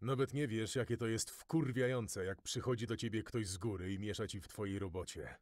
Nawet nie wiesz, jakie to jest wkurwiające, jak przychodzi do ciebie ktoś z góry i miesza ci w twojej robocie.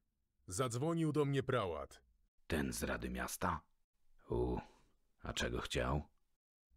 Zadzwonił do mnie prałat. Ten z Rady Miasta? U, a czego chciał?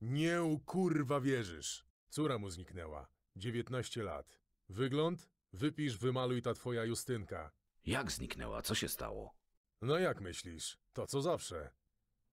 Nie u kurwa wierzysz. Córa mu zniknęła. 19 lat. Wygląd? Wypisz, wymaluj ta twoja Justynka. Jak zniknęła? Co się stało? No jak myślisz? To co zawsze.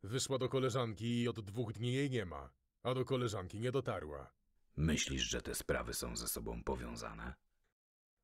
Wyszła do koleżanki i od dwóch dni jej nie ma, a do koleżanki nie dotarła. Myślisz, że te sprawy są ze sobą powiązane?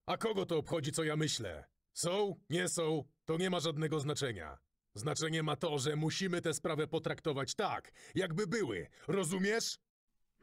A kogo to obchodzi, co ja myślę? Są, nie są, to nie ma żadnego znaczenia. Znaczenie ma to, że musimy tę sprawę potraktować tak, jakby były. Rozumiesz?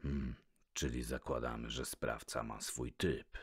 Hmm, czyli zakładamy, że sprawca ma swój typ.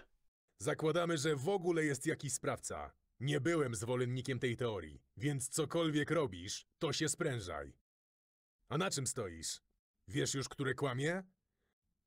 Zakładamy, że w ogóle jest jakiś sprawca. Nie byłem zwolennikiem tej teorii, więc cokolwiek robisz, to się sprężaj. A na czym stoisz? Wiesz już, które kłamie?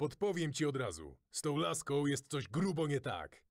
Podpowiem ci od razu. Z tą laską jest coś grubo nie tak.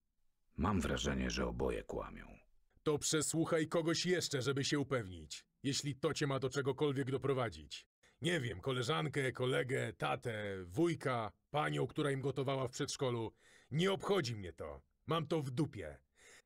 Mam wrażenie, że oboje kłamią. To przesłuchaj kogoś jeszcze, żeby się upewnić, jeśli to cię ma do czegokolwiek doprowadzić. Nie wiem, koleżankę, kolegę, tatę, wujka, panią, która im gotowała w przedszkolu. Nie obchodzi mnie to. Mam to w dupie.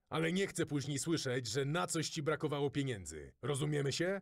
Ale nie chcę później słyszeć, że na coś ci brakowało pieniędzy. Rozumiemy się?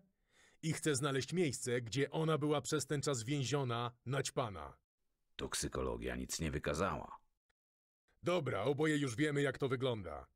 I chcę znaleźć miejsce, gdzie ona była przez ten czas więziona, naćpana. Toksykologia nic nie wykazała. Dobra, oboje już wiemy, jak to wygląda.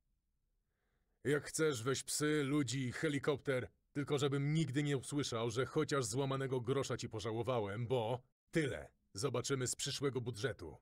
Jak chcesz, weź psy, ludzi, helikopter, tylko żebym nigdy nie usłyszał, że chociaż złamanego grosza ci pożałowałem, bo tyle. Zobaczymy z przyszłego budżetu.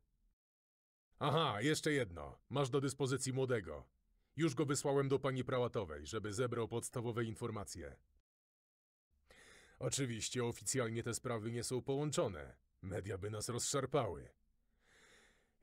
Aha, jeszcze jedno. Masz do dyspozycji młodego. Już go wysłałem do pani prałatowej, żeby zebrał podstawowe informacje. Oczywiście oficjalnie te sprawy nie są połączone. Media by nas rozszarpały.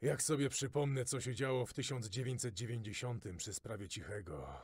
Jak sobie przypomnę, co się działo w 1990 przy sprawie Cichego.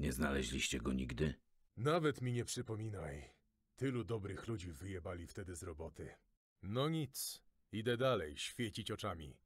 Nie znaleźliście go nigdy? Nawet mi nie przypominaj. Tylu dobrych ludzi wyjebali wtedy z roboty. No nic, idę dalej, świecić oczami.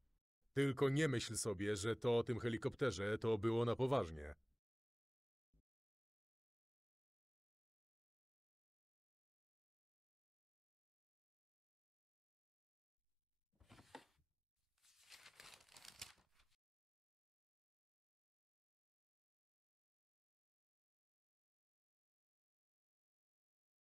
Tylko nie myśl sobie, że to o tym helikopterze to było na poważnie.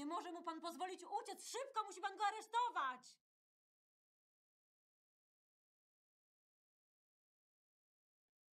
Nie może mu pan pozwolić uciec! Szybko musi pan go aresztować!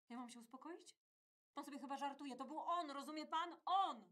Ja mam się uspokoić? Pan sobie chyba żartuje. To był on, rozumie pan? On!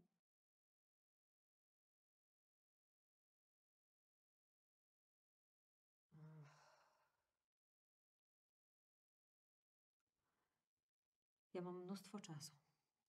Ja mam mnóstwo czasu.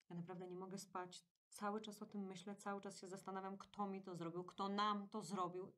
Ja naprawdę nie mogę spać. Cały czas o tym myślę, cały czas się zastanawiam, kto mi to zrobił, kto nam to zrobił.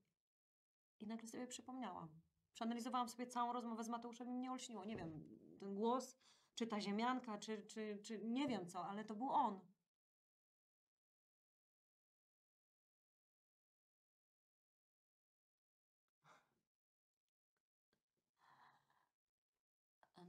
I nagle sobie przypomniałam. Przeanalizowałam sobie całą rozmowę z Mateuszem i mnie olśniło. Nie wiem, ten głos, czy ta ziemianka, czy, czy, czy nie wiem co, ale to był on.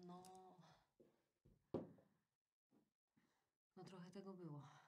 No. No trochę tego było.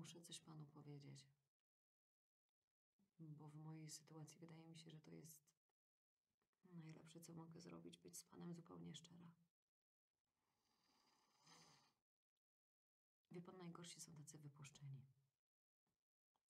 Muszę coś panu powiedzieć. Bo w mojej sytuacji wydaje mi się, że to jest najlepsze, co mogę zrobić, być z panem zupełnie szczera. Wie pan, najgorsi są tacy wypuszczeni.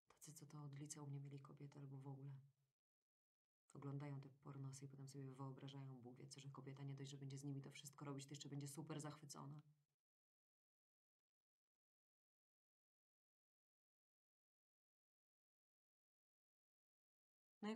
Tacy, co to od liceum nie mieli kobiety albo w ogóle. Oglądają te pornosy i potem sobie wyobrażają, Bóg wie, co, że kobieta nie dość, że będzie z nimi to wszystko robić, to jeszcze będzie super zachwycona.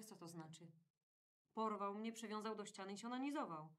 Co to znaczy? Porwał mnie, przywiązał do ściany i się onanizował.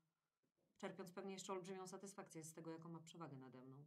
Czerpiąc pewnie jeszcze olbrzymią satysfakcję z tego, jaką ma przewagę nade mną.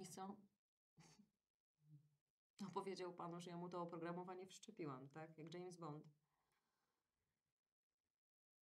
I co? No powiedział panu, że ja mu to oprogramowanie wszczepiłam, tak? Jak James Bond.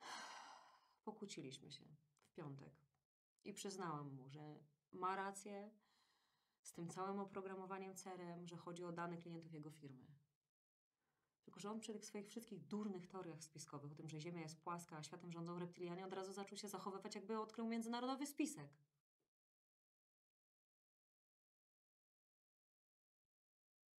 Pokłóciliśmy się w piątek. I przyznałam mu, że ma rację z tym całym oprogramowaniem CRM, że chodzi o dane klientów jego firmy. Tylko, że on przy tych swoich wszystkich durnych teoriach spiskowych o tym, że Ziemia jest płaska, a światem rządzą reptilianie, od razu zaczął się zachowywać, jakby odkrył międzynarodowy spisek.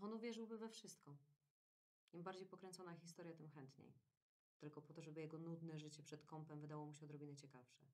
On uwierzyłby we wszystko. Im bardziej pokręcona historia, tym chętniej. Tylko po to, żeby jego nudne życie przed kąpem wydało mu się odrobinę ciekawsze.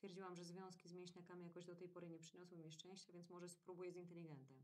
Stwierdziłam, że związki z mięśniakami jakoś do tej pory nie przyniosły mi szczęścia, więc może spróbuję z inteligentem.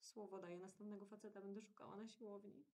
Słowo daję, następnego faceta będę szukała na siłowni.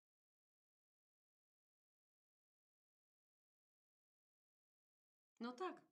No tak.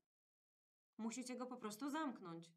Musicie go po prostu zamknąć.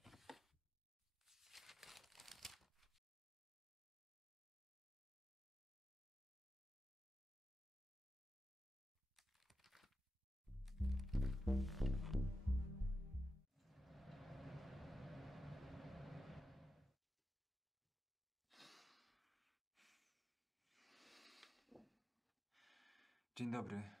Dzień dobry.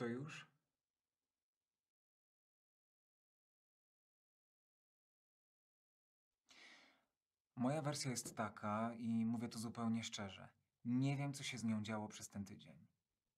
To już? Moja wersja jest taka, i mówię to zupełnie szczerze. Nie wiem, co się z nią działo przez ten tydzień.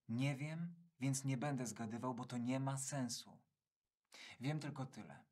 Nie wiem, więc nie będę zgadywał, bo to nie ma sensu. Wiem tylko tyle.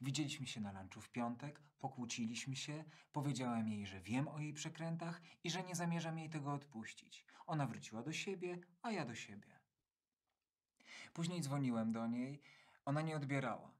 Widzieliśmy się na lunchu w piątek, pokłóciliśmy się, powiedziałem jej, że wiem o jej przekrętach i że nie zamierzam jej tego odpuścić. Ona wróciła do siebie, a ja do siebie. Później dzwoniłem do niej, ona nie odbierała.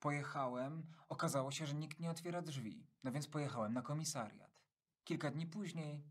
Pojechałem, okazało się, że nikt nie otwiera drzwi, no więc pojechałem na komisariat. Kilka dni później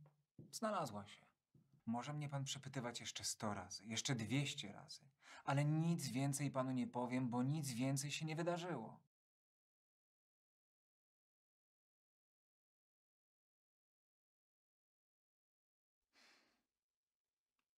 znalazła się. Może mnie pan przepytywać jeszcze sto razy, jeszcze dwieście razy, ale nic więcej panu nie powiem, bo nic więcej się nie wydarzyło.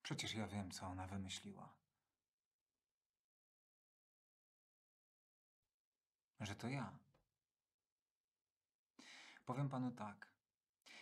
Przecież ja wiem, co ona wymyśliła. Że to ja. Powiem panu tak.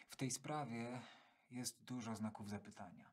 W tej sprawie jest dużo znaków zapytania.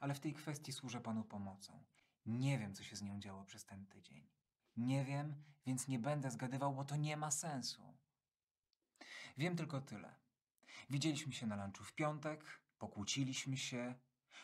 Ale w tej kwestii służę panu pomocą. Nie wiem, co się z nią działo przez ten tydzień. Nie wiem, więc nie będę zgadywał, bo to nie ma sensu. Wiem tylko tyle. Widzieliśmy się na lunchu w piątek, pokłóciliśmy się.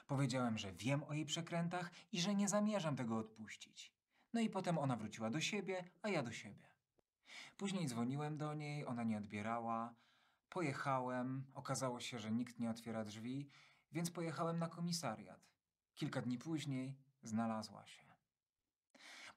Powiedziałem, że wiem o jej przekrętach i że nie zamierzam tego odpuścić. No i potem ona wróciła do siebie, a ja do siebie. Później dzwoniłem do niej, ona nie odbierała. Pojechałem, okazało się, że nikt nie otwiera drzwi, więc pojechałem na komisariat. Kilka dni później znalazła się.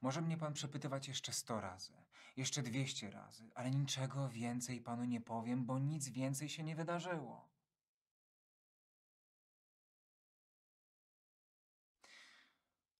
Może mnie pan przepytywać jeszcze sto razy, jeszcze dwieście razy, ale niczego więcej panu nie powiem, bo nic więcej się nie wydarzyło.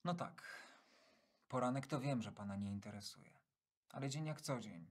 No tak, poranek to wiem, że pana nie interesuje, ale dzień jak co dzień.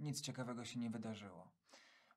Nic ciekawego się nie wydarzyło.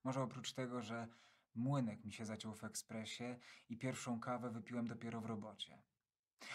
Może oprócz tego, że młynek mi się zaciął w ekspresie i pierwszą kawę wypiłem dopiero w robocie.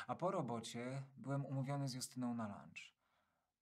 A po robocie byłem umówiony z Justyną na lunch.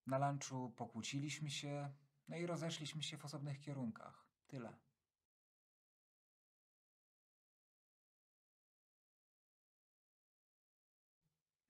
Na lunchu pokłóciliśmy się, no i rozeszliśmy się w osobnych kierunkach. Tyle.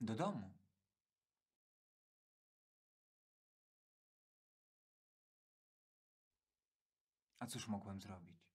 Do domu. A cóż mogłem zrobić?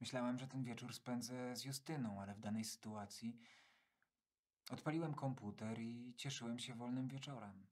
Myślałem, że ten wieczór spędzę z Justyną, ale w danej sytuacji odpaliłem komputer i cieszyłem się wolnym wieczorem.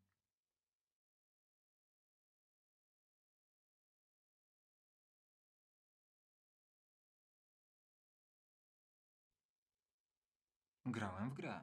Grałem w grę.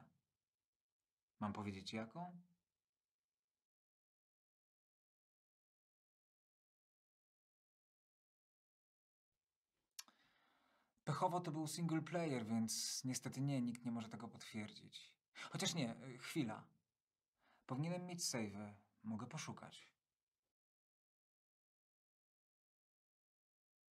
Mam powiedzieć jaką? Pechowo to był single player, więc niestety nie, nikt nie może tego potwierdzić. Chociaż nie, y, chwila. Powinienem mieć save. Mogę poszukać.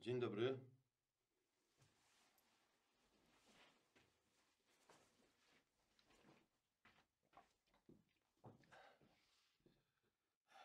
Dzień dobry.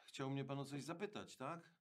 Chciał mnie pan o coś zapytać, tak?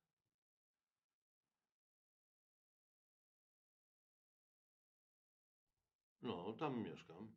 No, tam mieszkam.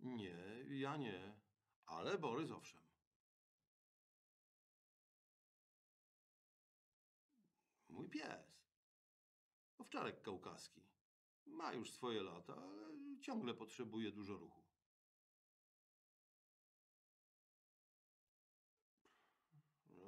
Nie, ja nie, ale Borys owszem. Mój pies. Owczarek kaukaski. Ma już swoje lata, ale ciągle potrzebuje dużo ruchu.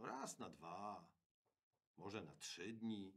Raz na dwa, może na trzy dni.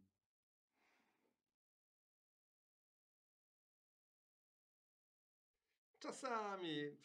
Czasami,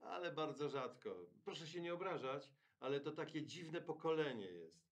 ale bardzo rzadko. Proszę się nie obrażać, ale to takie dziwne pokolenie jest.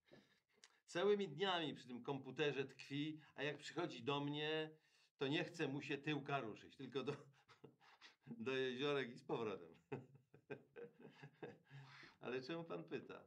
Całymi dniami przy tym komputerze tkwi, a jak przychodzi do mnie, to nie chce mu się tyłka ruszyć, tylko do, do jeziorek i z powrotem. Ale czemu pan pyta?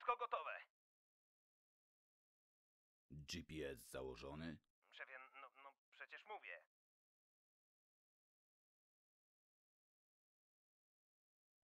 Wszystko gotowe. GPS założony? Szefie, no, no przecież mówię.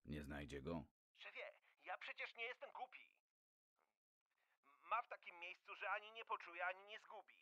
Nie znajdzie go? Szefie, ja przecież nie jestem głupi. Ma w takim miejscu, że ani nie poczuje, ani nie zgubi.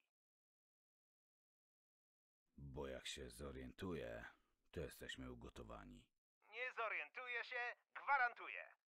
Bo jak się zorientuję, to jesteśmy ugotowani. Nie zorientuje się, gwarantuję.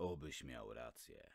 Obyś miał rację.